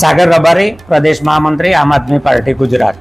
સાગર રબારી, પ્રદેશ મહામંત્રી, આમ આદમી પાર્ટી ગુજરાત.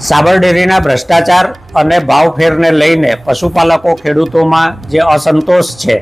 સાબર ડેરીના ભ્રષ્ટાચાર અને ભાવફેરને લઈને પશુપાલકો ખેડૂતોમાં જે અસંતોષ છે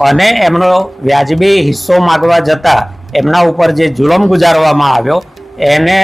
અને એમનો વ્યાજબી હિસ્સો માગવા જતાં એમના ઉપર જે જુલમ ગુજારવામાં આવ્યો, એને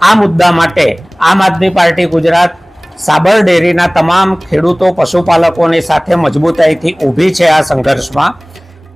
આ મુદ્દા માટે આમ આદમી પાર્ટી ગુજરાત સાબર ડેરીના તમામ ખેડૂતો પશુપાલકોની સાથે મજબૂતાઈથી ઊભી છે આ સંઘર્ષમાં.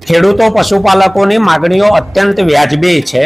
ખેડૂતો પશુપાલકોની માગણીઓ અત્યંત વ્યાજબી છે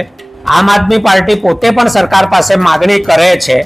આમ આદમી પાર્ટી પોતે પણ સરકાર પાસે માગણી કરે છે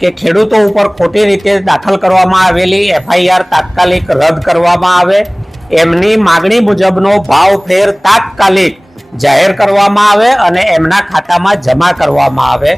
કે ખેડૂતો ઉપર ખોટી રીતે દાખલ કરવામાં આવેલી એફઆઈઆર તાત્કાલિક રદ કરવામાં આવે. એમની માગણી મુજબનો ભાવ ફેર તાત્કાલિક જાહેર કરવામાં આવે અને એમના ખાતામાં જમા કરવામાં આવે.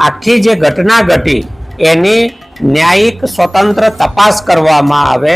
આખી જે ઘટના ઘટી એની ન્યાયિક સ્વતંત્ર તપાસ કરવામાં આવે.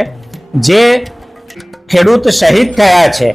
જે ખેડૂત શહીદ થયા છે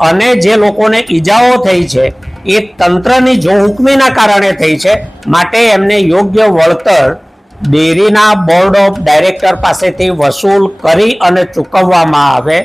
અને જે લોકોને ઈજાઓ થઈ છે એ તંત્રની જો હુકમીના કારણે થઈ છે, માટે એમને યોગ્ય વળતર ડેરીના બોર્ડ ઓફ ડાયરેક્ટર પાસેથી વસૂલ કરી અને ચૂકવવામાં આવે.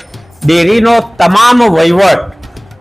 ડેરીનો તમામ વહીવટ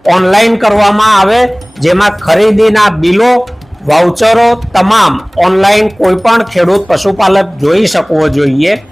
ઓનલાઈન કરવામાં આવે, જેમાં ખરીદીના બિલો, વાઉચરો તમામ ઓનલાઈન કોઈ પણ ખેડૂત પશુપાલક જોઈ શકવો જોઈએ.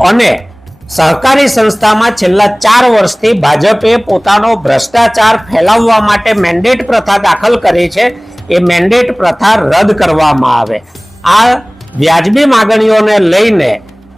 અને સહકારી સંસ્થામાં છેલ્લા ચાર વર્ષથી ભાજપે પોતાનો ભ્રષ્ટાચાર ફેલાવવા માટે મેન્ડેટ પ્રથા દાખલ કરી છે. એ મેન્ડેટ પ્રથા રદ કરવામાં આવે. આ વ્યાજબી માગણીઓને લઈને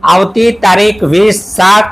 આવતી તારીખ વીસ સાત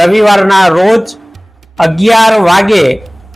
રવિવારના રોજ અગિયાર વાગે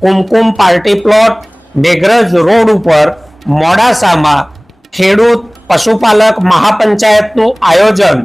Kumkum party plot, Meghraj road ઉપર મોડાસામાં ખેડૂત પશુપાલક મહાપંચાયતનું આયોજન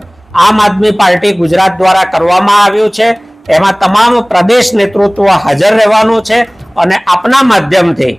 આમ આદમી પાર્ટી ગુજરાત દ્વારા કરવામાં આવ્યું છે. એમાં તમામ પ્રદેશ નેતૃત્વ હાજર રહેવાનું છે અને આપના માધ્યમથી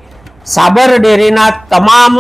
સાબર ડેરીના તમામ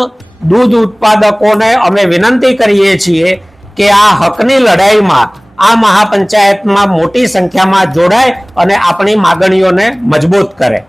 દૂધ ઉત્પાદકોને અમે વિનંતી કરીએ છીએ કે આ હકની લડાઈમાં આ મહાપંચાયતમાં મોટી સંખ્યામાં જોડાય અને આપણી માગણીઓને મજબૂત કરે.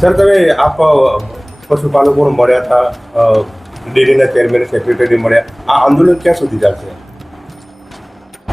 સર, તમે આપ પશુપાલકોને મળ્યા હતા ડેરીના ચેરમેન, સેક્રેટરી મળ્યા. આ આંદોલન ક્યાં સુધી ચાલશે?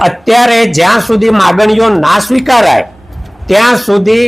અત્યારે જ્યાં સુધી માગણીઓ ના સ્વીકારાય, ત્યાં સુધી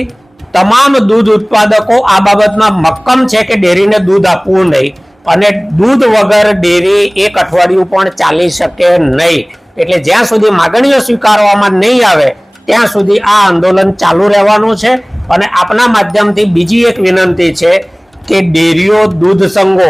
તમામ દૂધ ઉત્પાદકો આ બાબતમાં મક્કમ છે કે ડેરીને દૂધ આપવું નહીં અને દૂધ વગર ડેરી એક અઠવાડિયું પણ ચાલી શકે નહીં. એટલે જ્યાં સુધી માગણીઓ સ્વીકારવામાં નહીં આવે, ત્યાં સુધી આ આંદોલન ચાલુ રહેવાનું છે અને આપના માધ્યમથી બીજી એક વિનંતી છે કે ડેરીઓ દૂધ સંઘો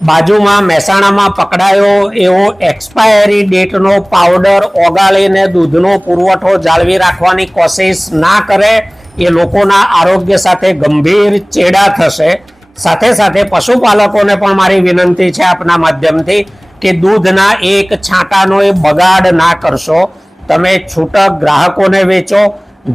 બાજુમાં મહેસાણામાં પકડાયો એવો એક્સપાયરી ડેટનો પાવડર ઓગાળીને દૂધનો પુરવઠો જાળવી રાખવાની કોશિશ ના કરે, એ લોકોના આરોગ્ય સાથે ગંભીર ચેડા થશે. સાથે સાથે પશુપાલકોને પણ મારી વિનંતી છે આપના માધ્યમથી કે દૂધના એક છાંટાનો એ બગાડ ના કરશો. તમે છૂટક ગ્રાહકોને વેચો,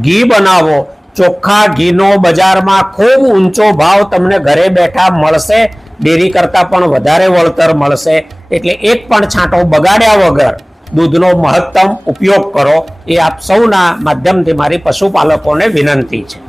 ઘી બનાવો, ચોખ્ખા ઘીનો બજારમાં ખૂબ ઊંચો ભાવ તમને ઘરે બેઠા મળશે. ડેરી કરતાં પણ વધારે વળતર મળશે. એટલે એક પણ છાંટો બગાડ્યા વગર દૂધનો મહત્તમ ઉપયોગ કરો એ આપ સૌના માધ્યમથી મારી પશુપાલકોને વિનંતી છે.